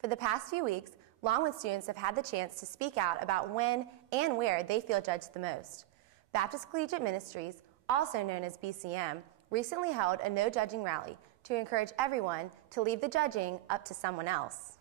For the past few weeks, Longwood students have had the chance to speak out about when and where they feel judged the most. Baptist Collegiate Ministries, also known as BCM, recently held a no judging rally to encourage everyone to leave the judging up to someone else.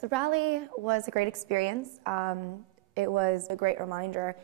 The rally was a great experience. Um, it was a great reminder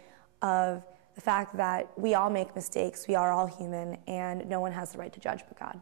of the fact that we all make mistakes, we are all human, and no one has the right to judge but God.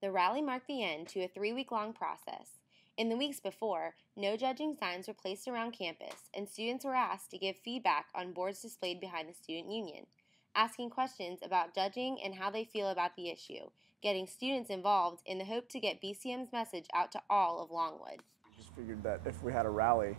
The rally marked the end to a three week long process. In the weeks before, no judging signs were placed around campus, and students were asked to give feedback on boards displayed behind the student union, asking questions about judging and how they feel about the issue, getting students involved in the hope to get BCM's message out to all of Longwood. We just figured that if we had a rally,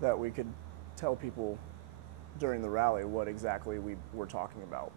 that we could tell people during the rally what exactly we were talking about.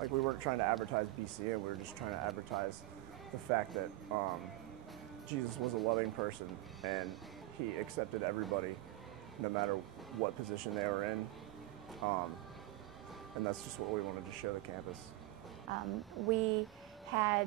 Like we weren't trying to advertise BCM, we were just trying to advertise the fact that um, Jesus was a loving person and he accepted everybody no matter what position they were in. Um, and that's just what we wanted to show the campus. Um, we had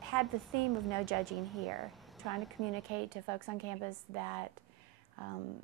had the theme of no judging here, trying to communicate to folks on campus that, um,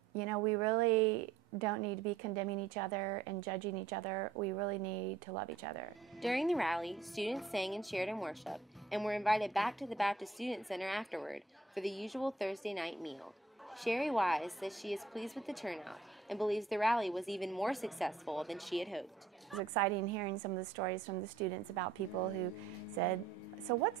you know, we really don't need to be condemning each other and judging each other. We really need to love each other. During the rally, students sang and shared in worship and were invited back to the Baptist Student Center afterward for the usual Thursday night meal. Sherry Wise says she is pleased with the turnout and believes the rally was even more successful than she had hoped. It was exciting hearing some of the stories from the students about people who said, So, what's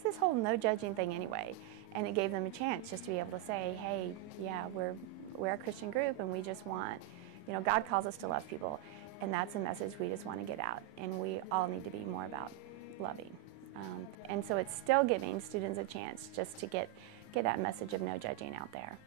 this whole no judging thing anyway? And it gave them a chance just to be able to say, Hey, yeah, we're, we're a Christian group and we just want, you know, God calls us to love people. And that's a message we just want to get out. And we all need to be more about loving. Um, and so it's still giving students a chance just to get, get that message of no judging out there.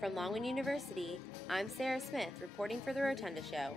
From Longwood University, I'm Sarah Smith reporting for The Rotunda Show.